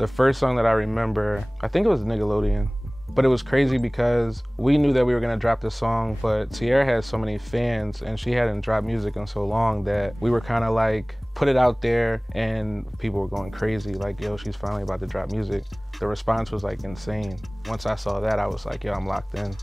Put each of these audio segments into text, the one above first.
The first song that I remember, I think it was Nickelodeon. But it was crazy because we knew that we were gonna drop the song, but Tierra had so many fans and she hadn't dropped music in so long that we were kind of like, put it out there and people were going crazy, like, yo, she's finally about to drop music. The response was like insane. Once I saw that, I was like, yo, I'm locked in.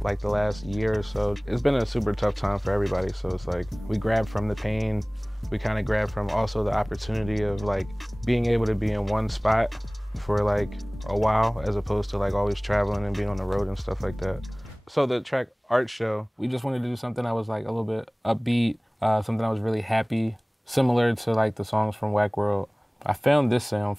Like the last year or so, it's been a super tough time for everybody. So it's like, we grabbed from the pain, we kind of grabbed from also the opportunity of like being able to be in one spot for like a while as opposed to like always traveling and being on the road and stuff like that. So the track Art Show, we just wanted to do something that was like a little bit upbeat, uh, something I was really happy, similar to like the songs from Whack World. I found this sound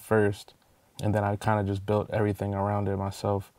first, and then I kind of just built everything around it myself.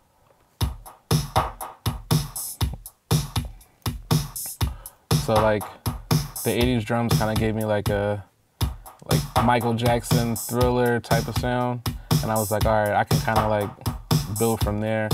So like the 80s drums kind of gave me like a like Michael Jackson thriller type of sound. And I was like, all right, I can kind of like build from there.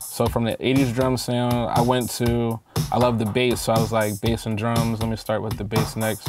So from the 80s drum sound, I went to, I love the bass, so I was like, bass and drums, let me start with the bass next.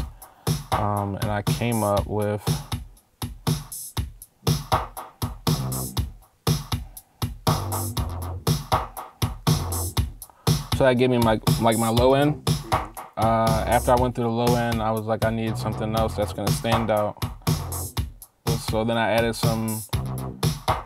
Um, and I came up with, so that gave me my, like my low end. Uh, after I went through the low end, I was like, I need something else that's gonna stand out. So then I added some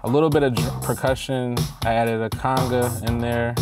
a little bit of percussion. I added a conga in there.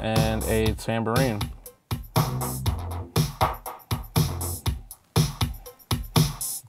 And a tambourine.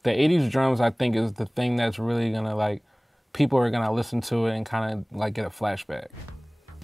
The 80s drums, I think, is the thing that's really gonna like, people are gonna listen to it and kind of like get a flashback.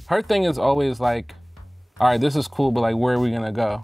Her thing is always like, all right, this is cool, but like, where are we gonna go?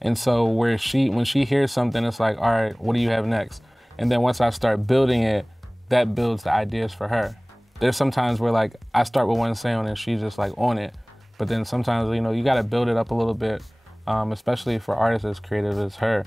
And so where she, when she hears something, it's like, all right, what do you have next? And then once I start building it, that builds the ideas for her. There's sometimes where like I start with one sound and she's just like on it. But then sometimes, you know, you gotta build it up a little bit, um, especially for artists as creative as her.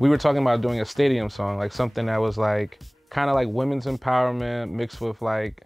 We were talking about doing a stadium song, like something that was like, kind of like women's empowerment mixed with like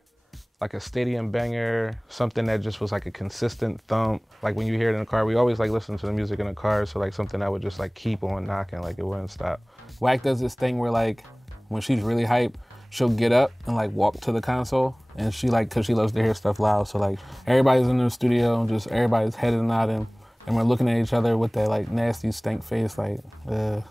like a stadium banger, something that just was like a consistent thump. Like when you hear it in the car, we always like listen to the music in the car, so like something that would just like keep on knocking, like it wouldn't stop. Whack does this thing where like when she's really hype, she'll get up and like walk to the console, and she like cause she loves to hear stuff loud. So like everybody's in the studio, and just everybody's headed nodding, and we're looking at each other with that like nasty stank face, like. Uh.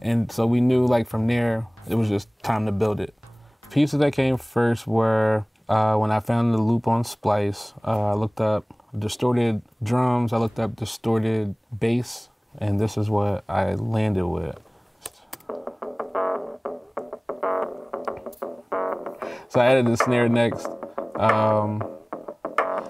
And so we knew like from there, it was just time to build it. Pieces that came first were uh, when I found the loop on Splice, uh, I looked up distorted drums, I looked up distorted bass, and this is what I landed with. So I added the snare next. Um,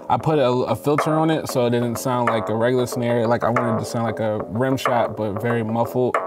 I put a, a, filter on it so it didn't sound like a regular snare. Like I wanted to sound like a rim shot, but very muffled.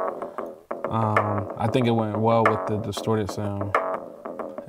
Um, I think it went well with the distorted sound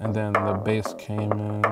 and then the bass came in.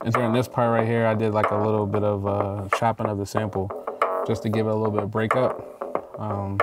And during this part right here, I did like a little bit of uh, chopping of the sample just to give it a little bit of breakup. Um,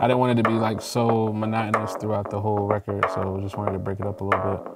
I didn't want it to be like so monotonous throughout the whole record, so just wanted to break it up a little bit.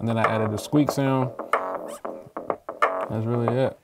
And then I added the squeak sound. That's really it.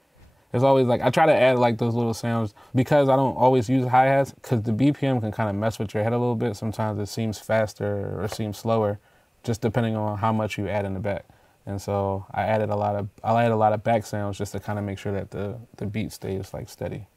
It's always like I try to add like those little sounds because I don't always use hi hats because the BPM can kind of mess with your head a little bit. Sometimes it seems faster or seems slower, just depending on how much you add in the back. And so I added a lot of I added a lot of back sounds just to kind of make sure that the the beat stays like steady.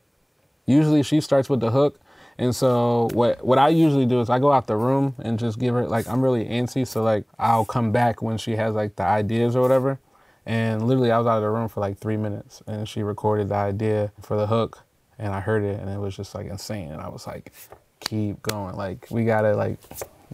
Usually she starts with the hook, and so what what I usually do is I go out the room and just give her like I'm really antsy, so like I'll come back when she has like the ideas or whatever and literally, I was out of the room for like three minutes, and she recorded the idea for the hook, and I heard it, and it was just like insane. And I was like, keep going, like we gotta like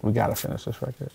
we gotta finish this record.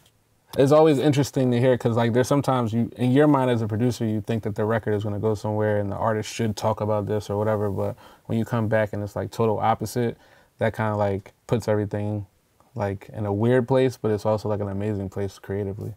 It's always interesting to hear because like there's sometimes you in your mind as a producer you think that the record is gonna go somewhere and the artist should talk about this or whatever, but when you come back and it's like total opposite, that kind of like puts everything like in a weird place, but it's also like an amazing place creatively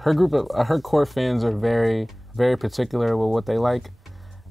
her group of uh, her core fans are very very particular with what they like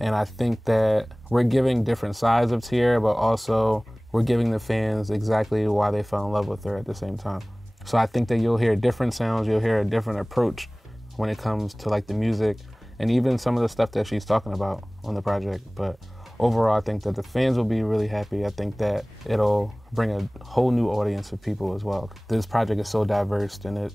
and i think that we're giving different sides of Tierra but also we're giving the fans exactly why they fell in love with her at the same time so i think that you'll hear different sounds you'll hear a different approach when it comes to like the music and even some of the stuff that she's talking about on the project. But overall, I think that the fans will be really happy. I think that it'll bring a whole new audience of people as well. This project is so diverse and it,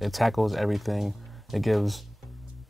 it tackles everything. It gives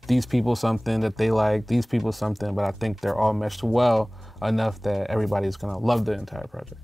these people something that they like, these people something, but I think they're all meshed well enough that everybody's gonna love the entire project.